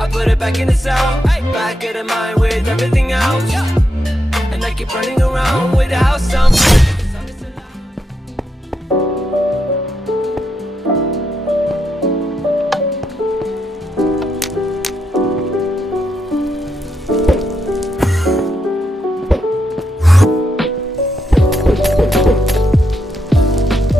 I put it back in the sound. Back of the mind with everything else. And I keep running around with the house sound.